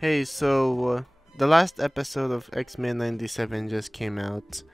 Hey, so uh, the last episode of X Men '97 just came out,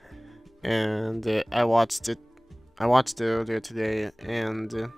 and uh, I watched it. I watched it earlier today, and uh,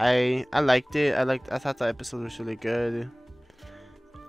I I liked it. I liked. I thought the episode was really good.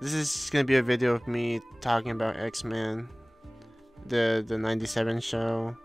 This is gonna be a video of me talking about X Men, the the '97 show.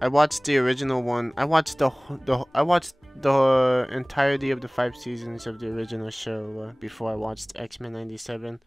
I watched the original one. I watched the the I watched the entirety of the five seasons of the original show uh, before I watched X Men '97,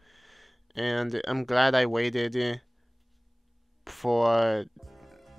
and I'm glad I waited uh, for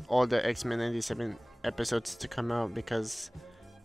all the X Men '97 episodes to come out because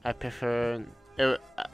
I prefer it. uh,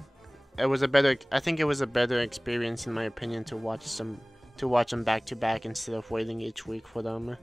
It was a better. I think it was a better experience, in my opinion, to watch some to watch them back to back instead of waiting each week for them.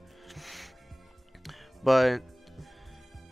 But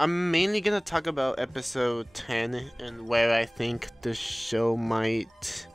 I'm mainly gonna talk about episode 10 and where I think the show might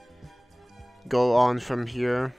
go on from here.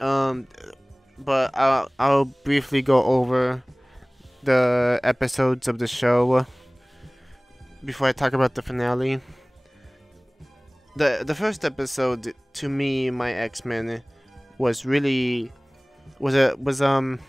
Um, but I'll, I'll briefly go over the episodes of the show before I talk about the finale. The, the first episode to me my X-Men was really was a was um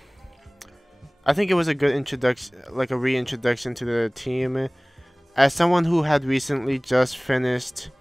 I think it was a good introduction, like a reintroduction to the team. As someone who had recently just finished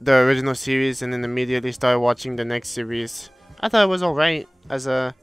the original series and then immediately started watching the next series, I thought it was alright as a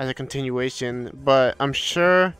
as a continuation. But I'm sure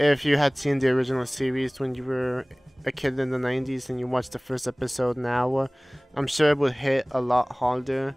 if you had seen the original series when you were a kid in the 90s and you watched the first episode now, I'm sure it would hit a lot harder,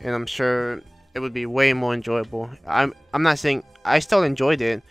and I'm sure it would be way more enjoyable. I'm I'm not saying I still enjoyed it,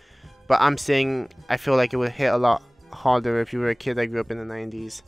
but I'm saying I feel like it would hit a lot harder if you were a kid that grew up in the 90s.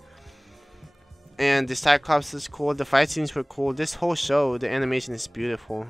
And the Cyclops is cool. The fight scenes were cool. This whole show, the animation is beautiful.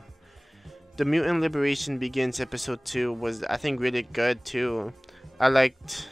The Mutant Liberation Begins episode 2 was I think really good too. I liked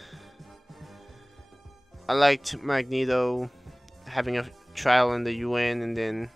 I liked Magneto having a trial in the UN and then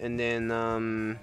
and then um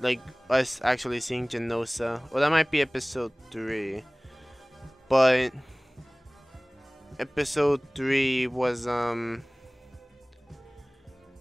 like us actually seeing Genosha. Well, that might be episode three, but episode three was um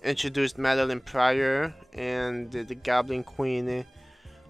introduced Madelyne Pryor and the, the Goblin Queen,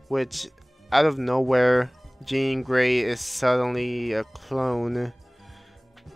which out of nowhere Jean Grey is suddenly a clone,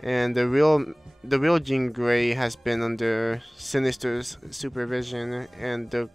and the real the real Jean Grey has been under Sinister's supervision, and the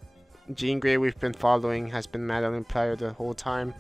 Jean Grey we've been following has been Madelyne Pryor the whole time.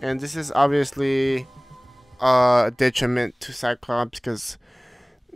And this is obviously a detriment to Cyclops because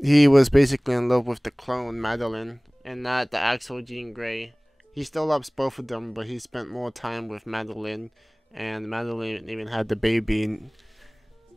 he was basically in love with the clone Madelyne and not the actual Jean Grey. He still loves both of them, but he spent more time with Madelyne, and Madelyne even had the baby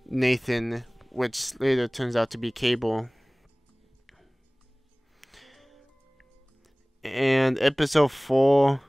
Nathan, which later turns out to be Cable. And episode four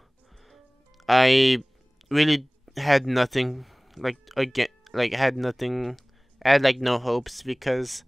i really had nothing like again like had nothing i had like no hopes because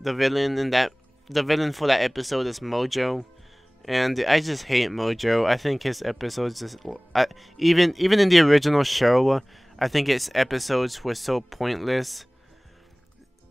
the villain in that the villain for that episode is mojo and i just hate mojo. I think his episodes is I, even even in the original show i think his episodes were so pointless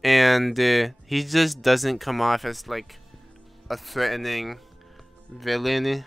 and uh, he just doesn't come off as like a threatening villain.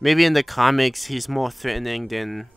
Maybe in the comics he's more threatening than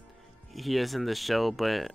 he is in the show, but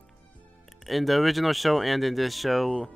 in the original show and in this show,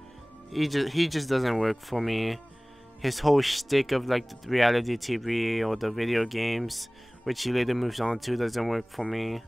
he just he just doesn't work for me. His whole shtick of like the reality TV or the video games, which he later moves on to, doesn't work for me.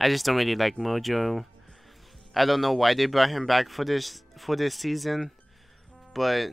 I just don't really like Mojo. I don't know why they brought him back for this for this season, but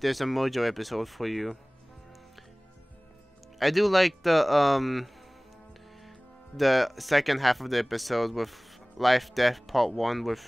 there's a Mojo episode for you. I do like the um the second half of the episode with Life Death Part 1 with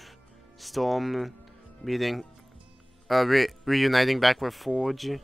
Storm meeting uh re reuniting back with Forge.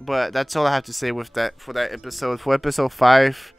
But that's all I have to say with that for that episode. For episode 5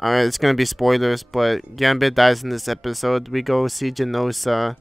uh, it's gonna be spoilers, but Gambit dies in this episode. We go see Genosha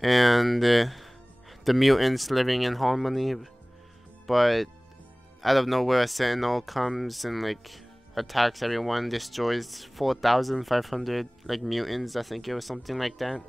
and uh, the mutants living in harmony, but out of nowhere a sentinel comes and like attacks everyone destroys 4500 like mutants i think it was something like that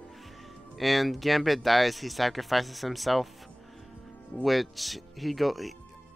and gambit dies he sacrifices himself which he go.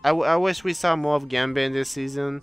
I, I wish we saw more of Gambit in this season,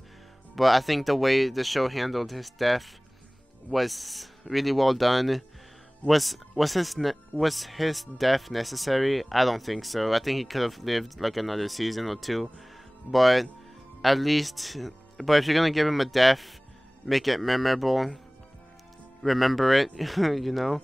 but I think the way the show handled his death was really well done. Was was his was his death necessary? I don't think so. I think he could have lived like another season or two, but at least, but if you're gonna give him a death, make it memorable. Remember it, you know.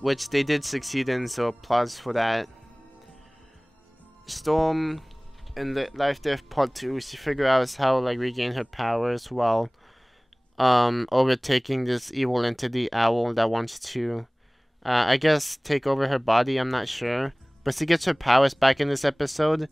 Which they did succeed in, so applause for that. Storm in Life Death Part 2, she figure out how like regain her powers while um overtaking this evil entity owl that wants to uh, I guess take over her body, I'm not sure. But she gets her powers back in this episode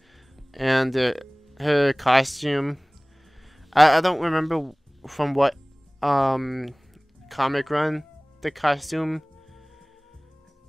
and uh, her costume I, I don't remember from what um comic run the costume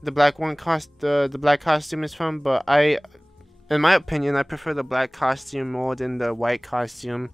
the black one cost the the black costume is from but I in my opinion, I prefer the black costume more than the white costume.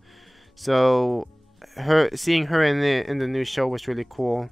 So, her seeing her in the in the new show was really cool.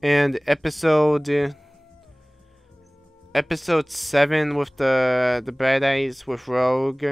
And episode episode seven with the the bad eyes with Rogue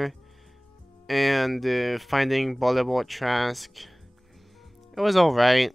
and uh, finding Bolivar Trask. It was alright.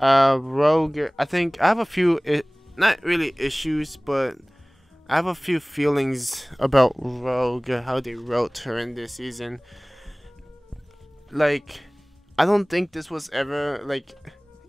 Uh, Rogue, I think I have a few not really issues, but I have a few feelings about Rogue, how they wrote her in this season. Like, I don't think this was ever, like,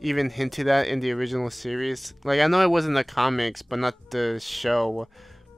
even hinted at in the original series. Like, I know it was in the comics, but not the show.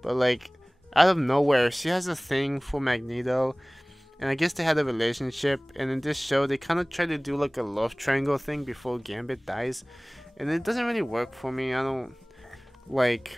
But, like, out of nowhere, she has a thing for Magneto. And I guess they had a relationship. And in this show, they kind of try to do, like, a love triangle thing before Gambit dies. And it doesn't really work for me. I don't like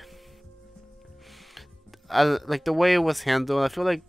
I, like the way it was handled, I feel like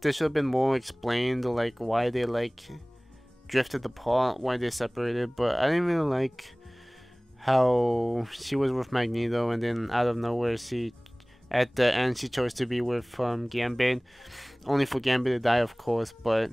there should have been more explained, like why they like drifted apart, why they separated. But I didn't really like how she was with Magneto, and then out of nowhere, she at the end she chose to be with um, Gambit, only for Gambit to die, of course. But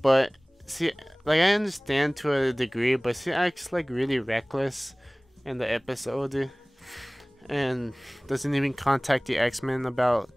but see, like I understand to a degree, but she acts like really reckless in the episode and doesn't even contact the X-Men about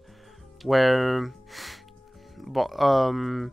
where um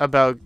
about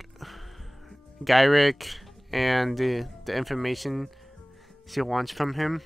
Gyrich and the, the information she wants from him.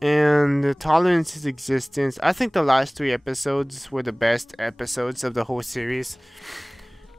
And the tolerance's existence. I think the last three episodes were the best episodes of the whole series.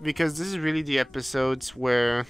Because this is really the episodes where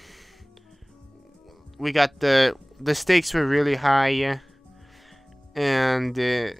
we got the the stakes were really high and uh,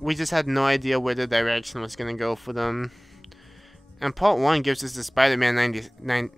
we just had no idea where the direction was gonna go for them. And part one gives us a Spider-Man 99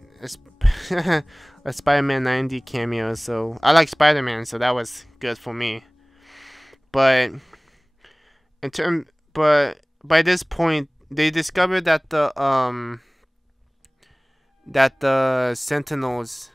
a Spider-Man 90 cameo, so I like Spider-Man, so that was good for me. But in term, but by this point, they discovered that the um that the Sentinels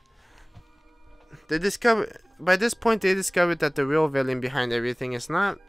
they discovered by this point they discovered that the real villain behind everything is not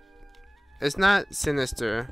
it's not Sinister.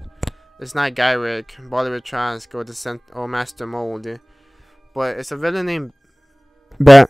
It's not Gyrich, Bolivar Trask, or the Cent or Master Mold. But it's a villain named ba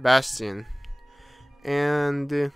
Bastion. And uh,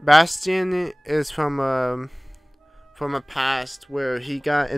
Bastion is from a um, from a past where he got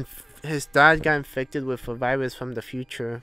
his dad got infected with a virus from the future.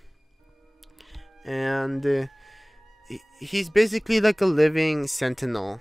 And uh, he's basically like a living sentinel,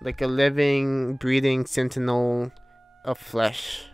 like a living, breathing sentinel of flesh.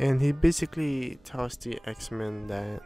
And he basically tells the X-Men that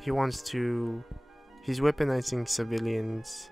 he wants to he's weaponizing civilians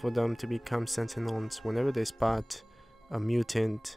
for them to become sentinels whenever they spot a mutant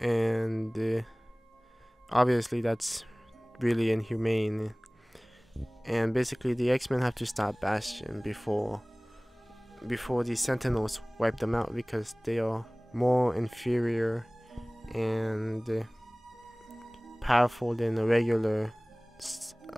and uh, obviously that's really inhumane. And basically, the X-Men have to stop Bastion before before the Sentinels wipe them out because they are more inferior and uh, powerful than a regular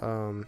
um,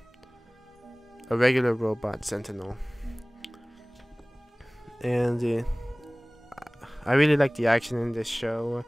a regular robot Sentinel. And uh, I really like the action in this show.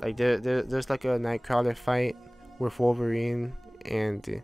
Like there, there there's like a Nightcrawler fight with Wolverine and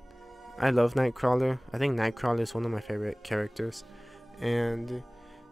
I love Nightcrawler. I think Nightcrawler is one of my favorite characters. And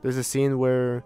there's a scene where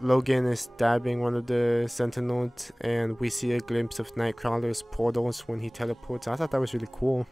Logan is stabbing one of the Sentinels, and we see a glimpse of Nightcrawler's portals when he teleports. I thought that was really cool.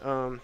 Um,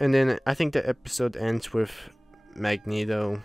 and then I think the episode ends with Magneto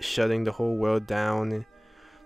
shutting the whole world down.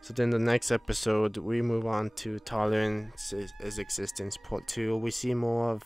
So then the next episode, we move on to Tolerance is Existence Part 2. We see more of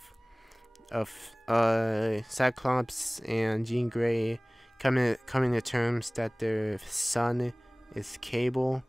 of uh, Cyclops and Jean Grey coming coming to terms that their son is Cable.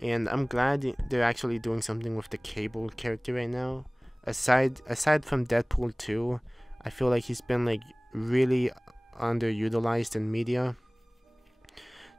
And I'm glad they're actually doing something with the Cable character right now. Aside aside from Deadpool 2, I feel like he's been like really underutilized in media.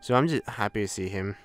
So I'm just happy to see him.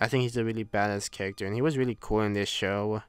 I think he's a really badass character, and he was really cool in this show.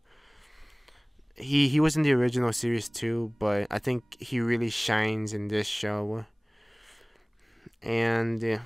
He he was in the original series too, but I think he really shines in this show. And uh,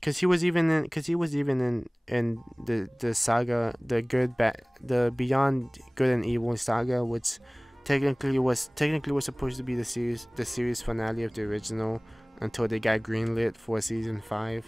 cause he was even in, cause he was even in in the the saga, the good bad, the Beyond Good and Evil saga, which technically was technically was supposed to be the series the series finale of the original until they got greenlit for season five.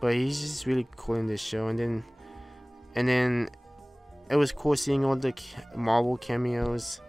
But he's just really cool in this show, and then and then it was cool seeing all the Marvel cameos.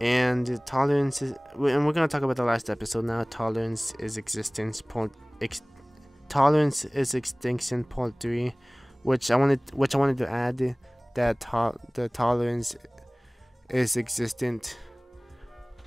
And tolerance is, and we're gonna talk about the last episode now. Tolerance is existence part. Ex, tolerance is extinction part three, which I wanted, which I wanted to add that to, the tolerance is existent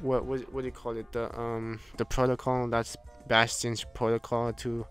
what what what do you call it? The um the protocol that's Bastion's protocol to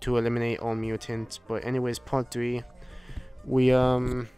to eliminate all mutants. But anyways, part three, we um.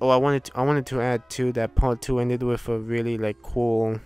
Oh, I wanted to, I wanted to add too that part two ended with a really like cool.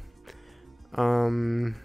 Um,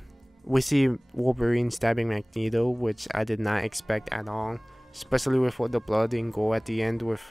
we see Wolverine stabbing Magneto, which I did not expect at all, especially with all the blood and gore at the end with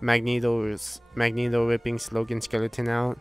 Magneto's Magneto ripping Logan skeleton out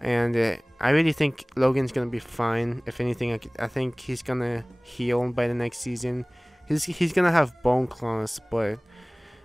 and uh, I really think Logan's gonna be fine. If anything, I, I, think he's gonna heal by the next season. He's he's gonna have bone claws, but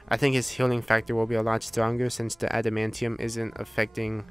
I think his healing factor will be a lot stronger since the adamantium isn't affecting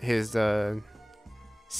his uh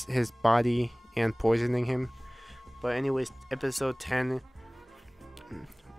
his body and poisoning him. But anyways, episode ten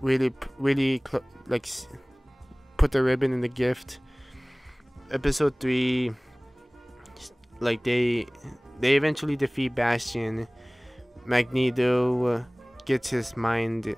really really like put the ribbon in the gift. Episode three like they they eventually defeat Bastion. Magneto uh, gets his mind.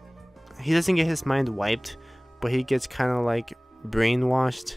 He doesn't get his mind wiped, but he gets kind of like brainwashed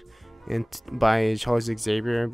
and by Charles Xavier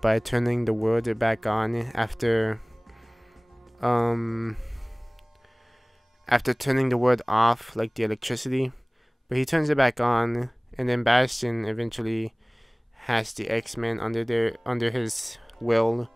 by turning the world back on after um after turning the world off like the electricity but he turns it back on and then Bastion eventually has the X-Men under their under his will,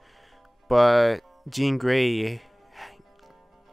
but Jean Grey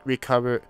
recovered.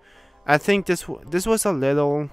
I think this this was a little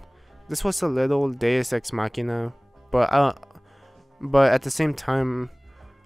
this was a little Deus Ex Machina, but uh, but at the same time,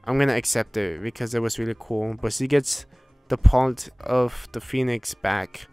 I'm gonna accept it because it was really cool. But she gets the part of the Phoenix back,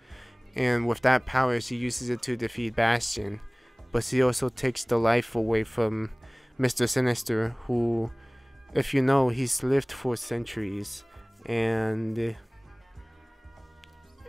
and with that power, she uses it to defeat Bastion. But she also takes the life away from Mr. Sinister, who if you know, he's lived for centuries, and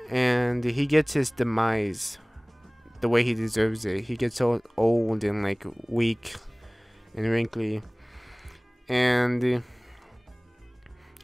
and he gets his demise the way he deserves it. He gets so old and like weak and wrinkly, and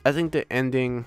I think the ending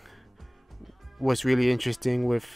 was really interesting with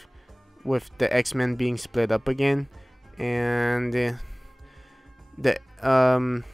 with the X Men being split up again, and the um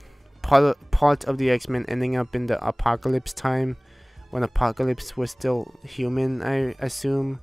part, part of the X-Men ending up in the Apocalypse time when Apocalypse was still human, I assume,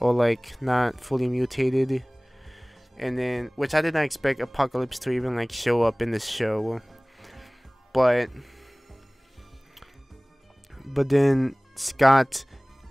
or like not fully mutated. And then, which I did not expect Apocalypse to even like show up in this show, but but then Scott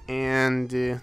and uh,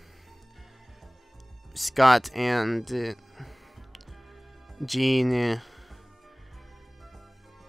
Scott and uh, Jean. Uh,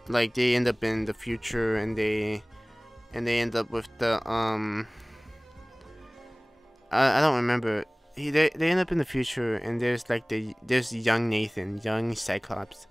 like they end up in the future and they and they end up with the um I, I don't remember he they, they end up in the future and there's like the there's young Nathan young Cyclops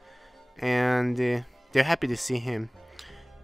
and uh, they're happy to see him.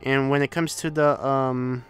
And when it comes to the um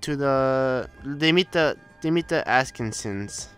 to the they meet the they meet the Atkinsons,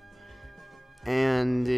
and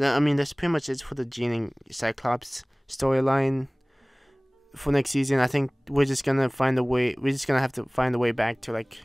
uh, I mean that's pretty much it for the Jean and Cyclops storyline for next season. I think we're just gonna find a way. We're just gonna have to find a way back to like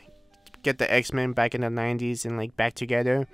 get the X Men back in the '90s and like back together.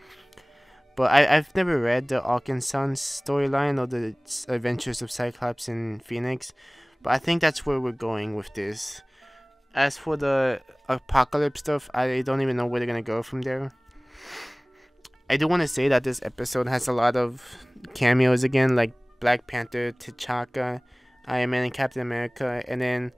But I I've never read the Atkinsons storyline or the Adventures of Cyclops and Phoenix, but I think that's where we're going with this. As for the apocalypse stuff, I don't even know where they're gonna go from there. I do want to say that this episode has a lot of cameos again, like Black Panther, T'Chaka, Iron Man, and Captain America, and then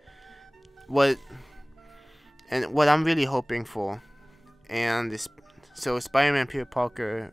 what and what I'm really hoping for, and this, so Spider-Man, Peter Parker.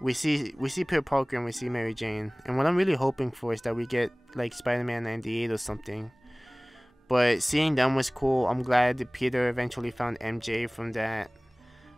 We see we see Peter Parker and we see Mary Jane, and what I'm really hoping for is that we get like Spider-Man '98 or something. But seeing them was cool. I'm glad that Peter eventually found MJ from that,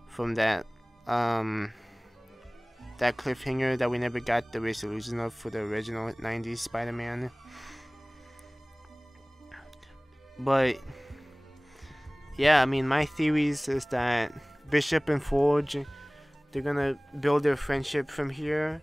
from that, um, that cliffhanger that we never got the resolution of for the original '90s Spider-Man. But yeah, I mean, my theories is that Bishop and Forge, they're gonna build their friendship from here.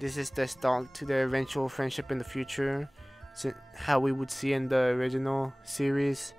This is the start to their eventual friendship in the future, so how we would see in the original series.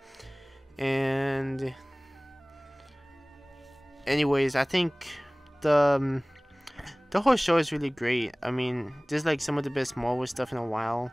And, anyways, I think the um, the whole show is really great. I mean, there's like some of the best Marvel stuff in a while.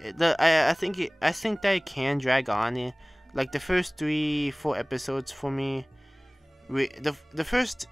The I I think it, I think that it can drag on like the first three four episodes for me we the the first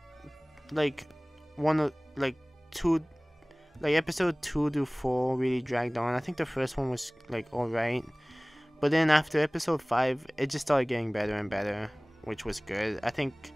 like one of like two like episode two to four really dragged on. I think the first one was like all right but then after episode five it just started getting better and better which was good. I think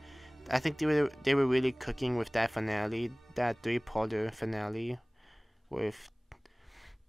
i think they were they were really cooking with that finale that three-parter finale with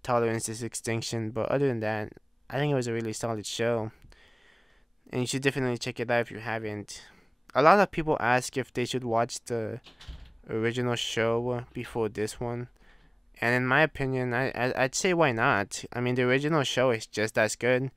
tolerance's extinction. But other than that i think it was a really solid show and you should definitely check it out if you haven't. A lot of people ask if they should watch the original show before this one, and in my opinion, I, I I'd say why not. I mean, the original show is just as good.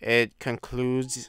It concludes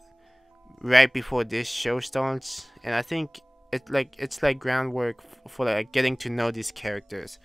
right before this show starts, and I think it like it's like groundwork for like getting to know these characters.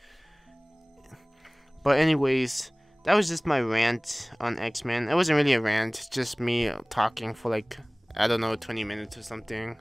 But anyways, that was just my rant on X-Men. It wasn't really a rant, just me talking for like, I don't know, 20 minutes or something.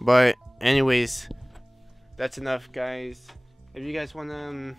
But anyways, that's enough guys. If you guys want to um,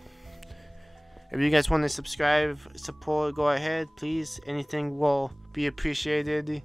if you guys want to subscribe, support, go ahead, please. Anything will be appreciated.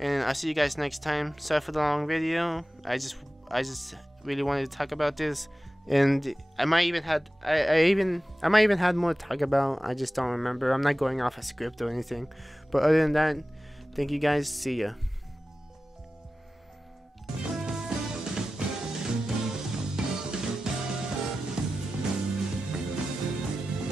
And I'll see you guys next time. Sorry for the long video. I just I just really wanted to talk about this and I might even had I, I even I might even had more to talk about. I just don't remember. I'm not going off a script or anything. But other than that, thank you guys. See ya.